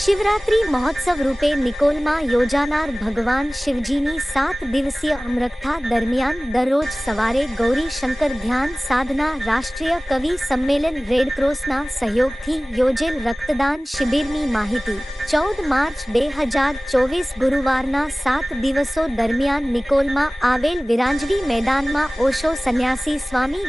શિવરાત્રી મહોત્સવ રૂપે નિકોલમાં યોજાનાર ભગવાન શિવજીની સાત દિવસીય અમરકથા દરમિયાન દરરોજ સવારે ગૌરી શંકર ધ્યાન સાધના રાષ્ટ્રીય કવિ સંમેલન રેડક્રોસના સહયોગથી યોજેલ રક્તદાન શિબિરની માહિતી. ચૌદ માર્ચ બે હજાર ચોવીસ ગુરુવારના સાત દિવસો દરમિયાન નિકોલમાં આવેલ વિરાંજવી મેદાનમાં ઓશો સંન્યાસી સ્વામી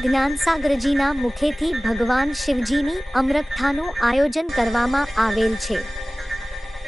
જ્ઞાનસાગરજીના મુખેથી ભગવાન શિવજીની અમરકથાનું આયોજન કરવામાં આવેલ છે.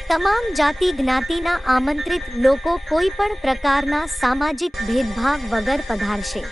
તમામ જાતિ જ્ઞાતિના આમંત્રિત લોકો કોઈ પણ પ્રકારના સામાજિક ભેદભાવ વગર પધારશે.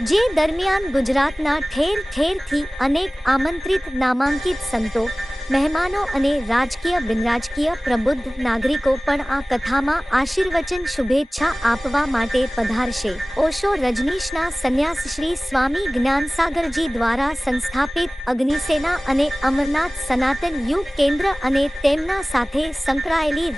જે દરમિયાન ગુજરાતના ઠેર ઠેરથી અનેક આમંત્રિત, નામાંકિત સંતો મહેમાનો અને રાજકીય બિનરાજકીય પ્રબુદ્ધ નાગરિકો પણ આ કથામાં આશીર્વચન શુભેચ્છા આપવા માટે પધારશે. ઓશો રજનીશના સંન્યાસ શ્રી સ્વામી જ્ઞાનસાગરજી દ્વારા સંસ્થાપિત અગ્નિસેના અને અમરનાથ સનાતન યુગ કેન્દ્ર અને તેમના સાથે સંકળાયેલી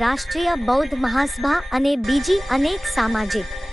રાષ્ટ્રીય બૌદ્ધ મહાસભા અને બીજી અનેક સામાજિક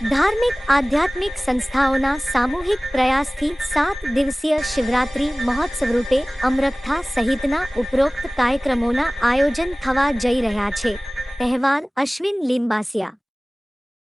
ધાર્મિક આધ્યાત્મિક સંસ્થાઓના સામૂહિક પ્રયાસથી સાત દિવસીય શિવરાત્રી મહોત્સવ રૂપે અમરકથા સહિતના ઉપરોક્ત કાર્યક્રમોના આયોજન થવા જઈ રહ્યા છે. તહેવાર અશ્વિન લિંબાસિયા.